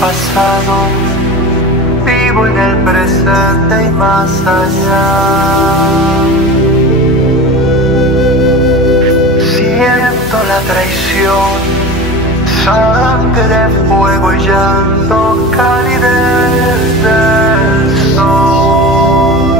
pasado, vivo en el presente y más allá. Siento la traición, sangre, fuego y llanto, calidez del sol.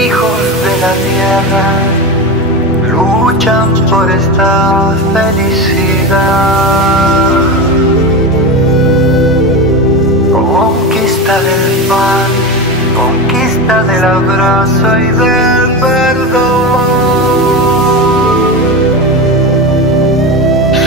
Hijos de la tierra luchan por esta felicidad. conquista del pan, conquista del abrazo y del perdón.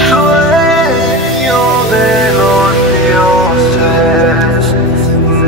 Sueño de los dioses,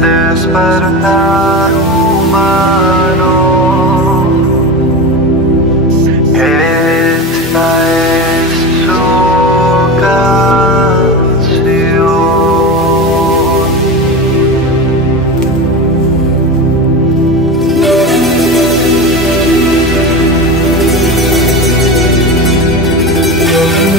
despertar.